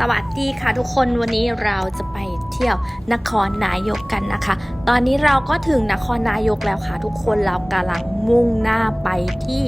สวัสดีค่ะทุกคนวันนี้เราจะไปเที่ยวนครนายกกันนะคะ ตอนนี้เราก็ถึงนครนายกแล้วค่ะทุกคนเรากำลังมุ่งหน้าไปที่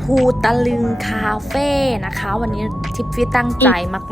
ภูตะลึงคาเฟ่นะคะ วันนี้ทิปฟี่ตั้งใจ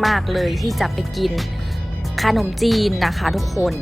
มาก ๆ เลยที่จะไปกินขนมจีนนะคะ ทุกคน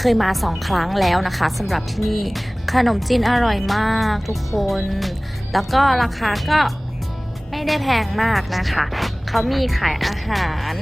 เคยมาสองครั้งแล้วนะคะสำหรับที่นี่ขนมจีนอร่อยมากทุกคน แล้วก็ราคาก็ไม่ได้แพงมากนะคะ เขามีขายอาหาร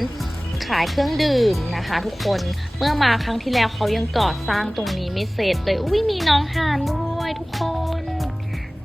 ขายเครื่องดื่มนะคะ ทุกคนเมื่อมาครั้งที่แล้วเขายังก่อสร้างตรงนี้ไม่เสร็จเลยอุ้ยมีน้องหานด้วยทุกคน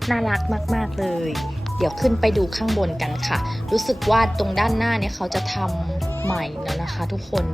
น่ารักมากๆเลย เดี๋ยวขึ้นไปดูข้างบนกันค่ะ รู้สึกว่าตรงด้านหน้าเนี่ยเขาจะทำใหม่แล้วนะคะ ทุกคน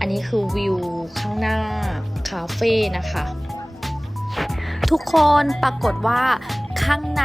อันนี้คือวิวข้างหน้าคาเฟ่นะคะ ทุกคนปรากฏว่าข้างใน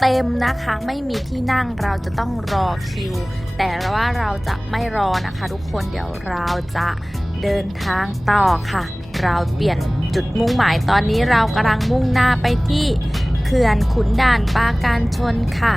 เต็มนะคะ ไม่มีที่นั่งเราจะต้องรอคิว แต่ว่าเราจะไม่รอนะคะ ทุกคนเดี๋ยวเราจะเดินทางต่อค่ะ เราเปลี่ยนจุดมุ่งหมายตอนนี้เรากำลังมุ่งหน้าไปที่เขื่อนขุนด่านปราการชนค่ะ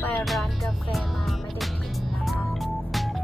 ไปร้านกาแฟมาไม่ได้กินนะคะ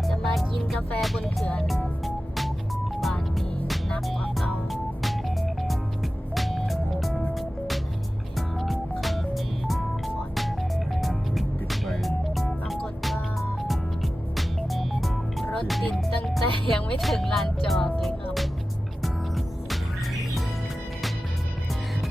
จะมากินกาแฟบนเขื่อน ถติดตั้งแต่ยังไม่ถึงลานจอดเลยครับ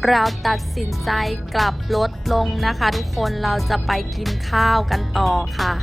เราตัดสินใจกลับรถลงนะคะ ทุกคนเราจะไปกินข้าวกันต่อค่ะ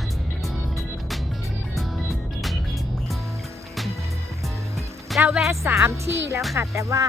เราแวะสามที่แล้วค่ะ แต่ว่า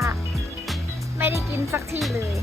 ไม่ได้กินสักที่เลย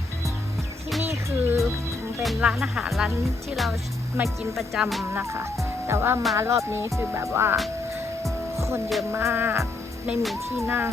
ที่นี่คือเป็นร้านอาหารร้านที่เรามากินประจำนะคะ แต่ว่ามารอบนี้คือแบบว่า คนเยอะมาก ไม่มีที่นั่ง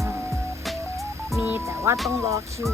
มีแต่ว่าต้องรอคิว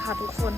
ค่ะทุกคน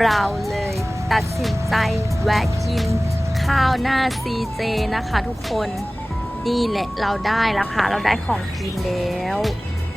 เราเลยตัดสินใจแวะกินข้าวหน้า CJ นะคะทุกคนนี่แหละเราได้แล้วค่ะ เราได้ของกินแล้ว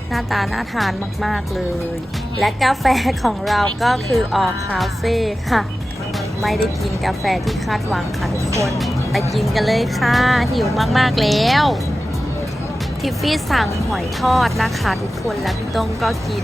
หน้าตาน่าทานมาก ๆ เลย และกาแฟของเราก็คือออกคาเฟ่ค่ะ ไม่ได้กินกาแฟที่คาดหวังค่ะทุกคน กินกันเลยค่ะ หิวมากๆแล้ว ทิฟฟี่สั่งหอยทอดนะคะทุกคนแล้วพี่ต้งก็กิน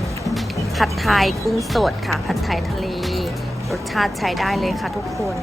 ผัดไทยกุ้งสดค่ะ ผัดไทยทะเล รสชาติใช้ได้เลยค่ะทุกคน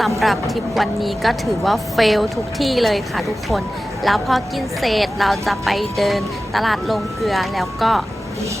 สำหรับทริปวันนี้ก็ถือว่าเฟลทุกที่เลยค่ะทุกคน แล้วพอกินเสร็จเราจะไปเดินตลาดลงเกลือแล้วก็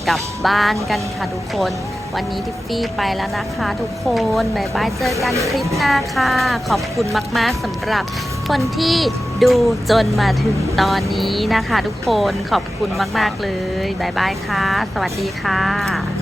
กลับบ้านกันค่ะทุกคน วันนี้ทิฟฟี่ไปแล้วนะคะทุกคนบายบายเจอกันคลิปหน้าค่ะ ขอบคุณมากๆสำหรับคนที่ดูจนมาถึงตอนนี้นะคะ ทุกคนขอบคุณมาก ๆ เลยบายบายค่ะ สวัสดีค่ะ